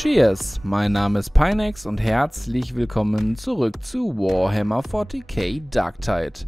Cheers, mein Name ist Pinex und herzlich willkommen zurück zu Warhammer 40k Darktide.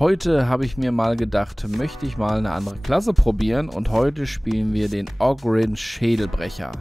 Heute habe ich mir mal gedacht, möchte ich mal eine andere Klasse probieren und heute spielen wir den Ogrin Schädelbrecher.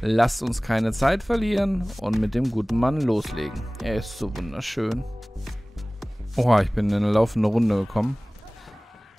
Lasst uns keine Zeit verlieren und mit dem guten Mann loslegen. Er ist so wunderschön. Oha, ich bin in eine laufende Runde gekommen.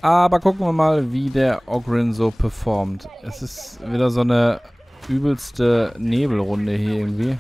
Aber gucken wir mal, wie der Ogrin so performt. Es ist wieder so eine übelste Nebelrunde hier irgendwie.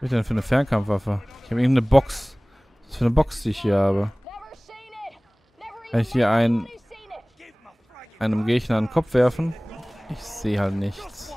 Was ist denn für eine Fernkampfwaffe? Ich habe irgendeine Box. Was für eine Box, die ich hier habe? Kann ich hier einen, einem Gegner den Kopf werfen? Ich sehe halt nichts.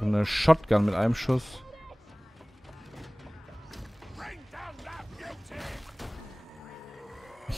Eine Shotgun mit einem Schuss.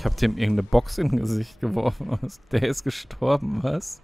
Ich habe dem irgendeine Box im Gesicht geworfen. Der ist gestorben, was?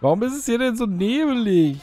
Warum ist es hier denn so nebelig?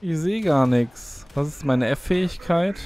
Ich sehe gar nichts. Was ist meine F-Fähigkeit?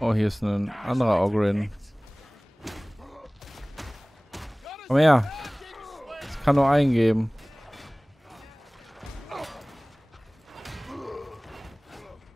Oh, hier ist ein anderer Ogrin. Komm her. Ich kann nur eingeben.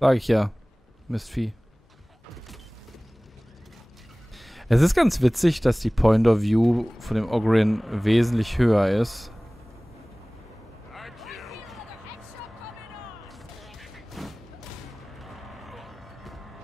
Sag ich ja. Mistvieh. Es ist ganz witzig, dass die Point of View von dem Ogrin wesentlich höher ist.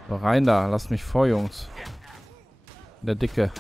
So, rein da. Lasst mich vor, Jungs. Der Dicke.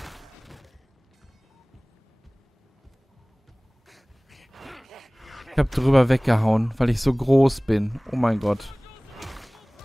Ich hab drüber weggehauen, weil ich so groß bin. Oh mein Gott.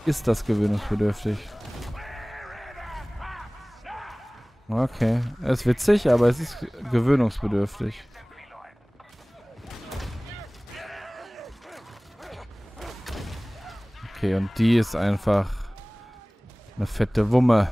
Ist das gewöhnungsbedürftig. Okay. Es ist witzig, aber es ist gewöhnungsbedürftig. Okay, und die ist einfach eine fette Wumme.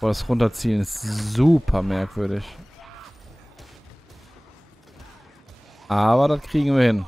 Boah, das Runterziehen ist super merkwürdig. Aber das kriegen wir hin.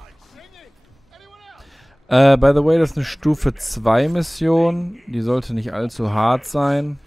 Äh, by the way, das ist eine Stufe 2 Mission. Die sollte nicht allzu hart sein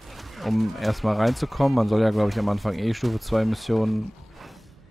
um erstmal reinzukommen. Man soll ja, glaube ich, am Anfang eh Stufe 2 Missionen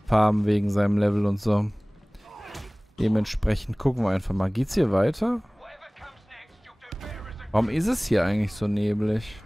farmen wegen seinem Level und so. Dementsprechend gucken wir einfach mal. Geht's hier weiter? Warum ist es hier eigentlich so neblig?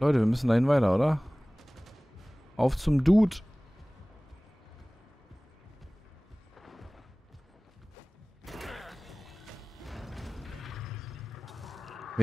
Leute, wir müssen dahin weiter, oder? Auf zum Dude.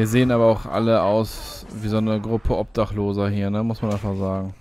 Wir sehen aber auch alle aus wie so eine Gruppe Obdachloser hier, ne? Muss man einfach sagen.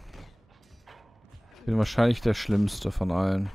Ich bin wahrscheinlich der Schlimmste von allen.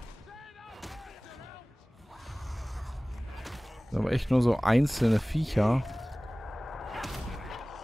Aber echt nur so einzelne Viecher,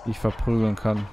die ich verprügeln kann.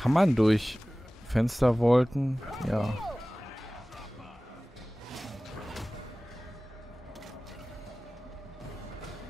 Kann man durch Fenster wollten? Ja.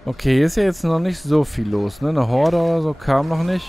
Okay, ist ja jetzt noch nicht so viel los, ne? Eine Horde oder so kam noch nicht.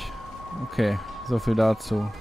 Okay, so viel dazu.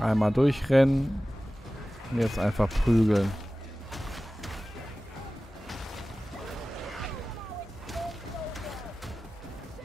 Einmal durchrennen. Und jetzt einfach prügeln.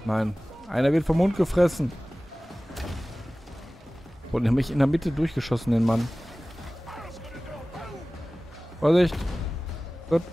Nein. Einer wird vom Mund gefressen. Und nämlich in der Mitte durchgeschossen, den Mann. Vorsicht. Gut.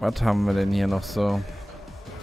Was haben wir denn hier noch so?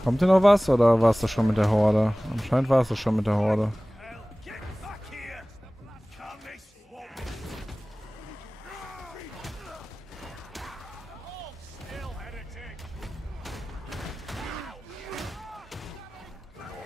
Kommt hier noch was oder war es das schon mit der Horde? Anscheinend war es das schon mit der Horde.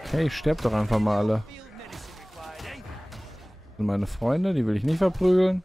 Okay, sterbt doch einfach mal alle. Meine Freunde, die will ich nicht verprügeln.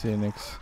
Sehe nichts.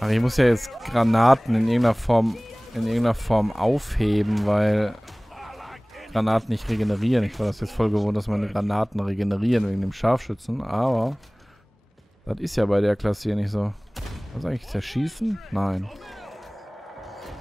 Ach, ich muss ja jetzt Granaten in irgendeiner Form in irgendeiner Form aufheben, weil Granaten nicht regenerieren. Ich war das jetzt voll gewohnt, dass meine Granaten regenerieren wegen dem Scharfschützen, aber Das ist ja bei der Klasse hier nicht so. Was eigentlich zerschießen? Nein.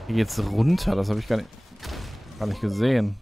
Hier geht's runter. Das habe ich gar nicht, gar nicht gesehen.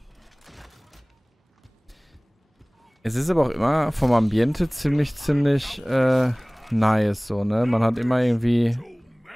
Es ist aber auch immer vom Ambiente ziemlich, ziemlich äh, nice so, ne? Man hat immer irgendwie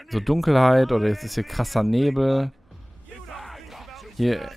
so Dunkelheit oder jetzt ist hier krasser Nebel. Hier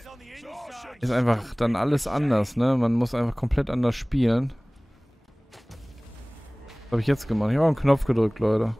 ist einfach dann alles anders, ne? Man muss einfach komplett anders spielen. Was habe ich jetzt gemacht? Ich habe einen Knopf gedrückt, Leute.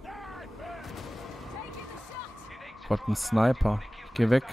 Gott, ein Sniper. Geh weg.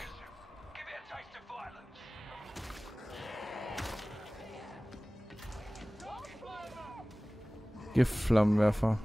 Giftflammenwerfer.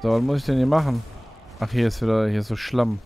So, was muss ich denn hier machen? Ach, hier ist wieder, hier ist so Schlamm.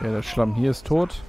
Ja, der Schlamm hier ist tot.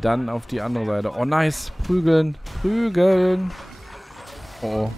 Dann auf die andere Seite. Oh, nice. Prügeln. Prügeln. Oh.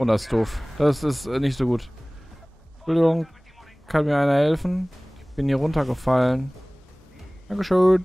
Oh, das ist doof. Das ist äh, nicht so gut. Entschuldigung. Kann mir einer helfen? Ich bin hier runtergefallen. Dankeschön.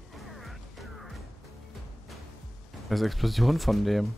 Das ist Explosion von dem.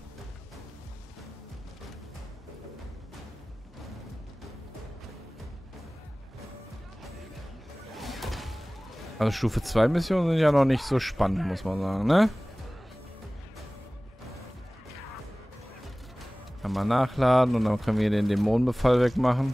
Also Stufe 2 Missionen sind ja noch nicht so spannend, muss man sagen, ne? Man nachladen und dann können wir den Dämonenbefall wegmachen.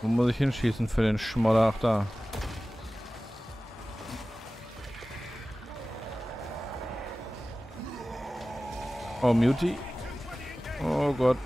Wo muss ich hinschießen für den Schmodder? Ach da. Oh, Muti. Oh Gott.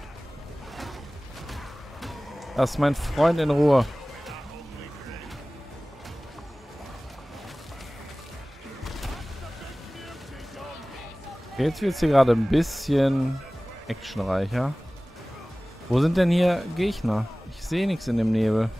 Lass mein Freund in Ruhe. Jetzt wird es hier gerade ein bisschen actionreicher. Wo sind denn hier Gegner? Ich sehe nichts in dem Nebel.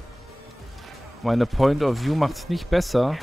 Meine Point of View macht es nicht besser,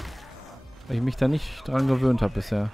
weil ich mich da nicht dran gewöhnt habe bisher.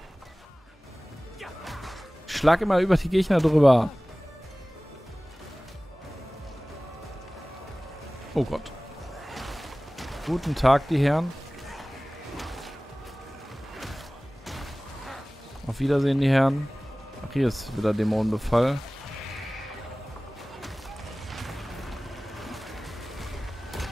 Ich schlag immer über die Gegner drüber. Oh Gott. Guten Tag, die Herren. Auf Wiedersehen, die Herren. Ach, hier ist wieder Dämonenbefall.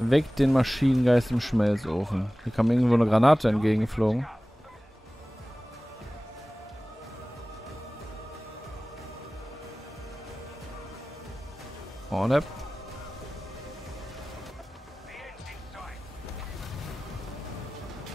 Weckt den Maschinengeist im Schmelzofen. Hier kam irgendwo eine Granate entgegengeflogen. Oh, ne?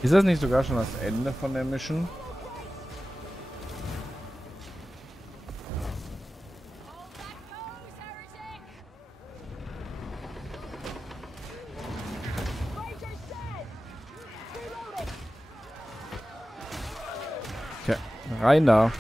Ist das nicht sogar schon das Ende von der Mission? Rein da.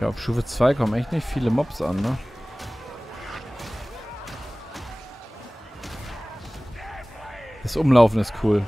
Ja, auf Stufe 2 kommen echt nicht viele Mobs an, ne? Das Umlaufen ist cool.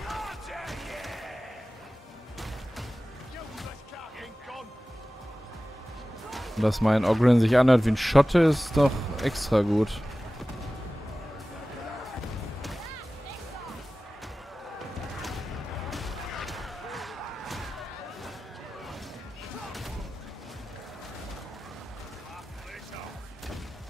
Dass mein Ogren sich anhört wie ein Schotte, ist doch extra gut.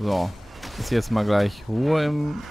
So. Ist jetzt mal gleich Ruhe im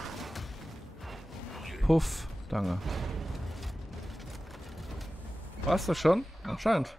Puff. Danke. War's das schon? Anscheinend.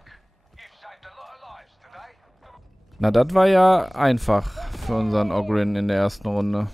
Na, das war ja einfach für unseren Ogrin in der ersten Runde.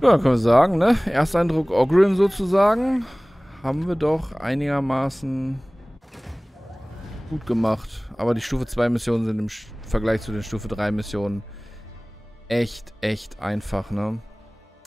Ja, können wir sagen, ne? Ersteindruck Ogrin sozusagen. Haben wir doch einigermaßen gut gemacht. Aber die Stufe 2 Missionen sind im Vergleich zu den Stufe 3 Missionen echt, echt einfach, ne?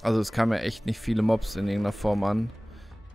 Also es kamen ja echt nicht viele Mobs in irgendeiner Form an.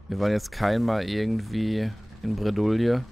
Wir waren jetzt keinmal irgendwie in Bredouille.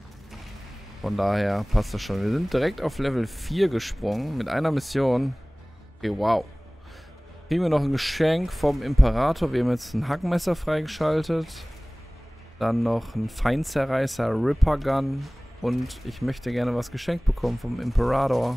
Von daher passt das schon. Wir sind direkt auf Level 4 gesprungen mit einer Mission. Okay, wow. Kriegen wir noch ein Geschenk vom Imperator. Wir haben jetzt ein Hackmesser freigeschaltet. Dann noch ein Feinzerreißer Ripper Gun. Und ich möchte gerne was geschenkt bekommen vom Imperator.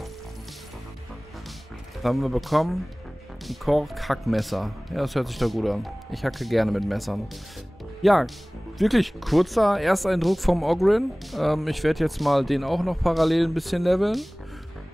Was haben wir bekommen? Ein Kork Hackmesser. Ja, das hört sich doch gut an. Ich hacke gerne mit Messern. Ja, wirklich kurzer Ersteindruck vom Ogrin. Ähm, ich werde jetzt mal den auch noch parallel ein bisschen leveln.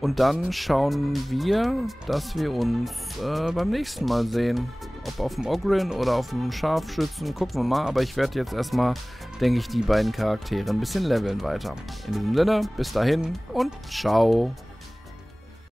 Und dann schauen wir, dass wir uns äh, beim nächsten Mal sehen. Ob auf dem Ogrin oder auf dem Scharfschützen, gucken wir mal. Aber ich werde jetzt erstmal, denke ich, die beiden Charaktere ein bisschen leveln weiter. In diesem Sinne, bis dahin und ciao.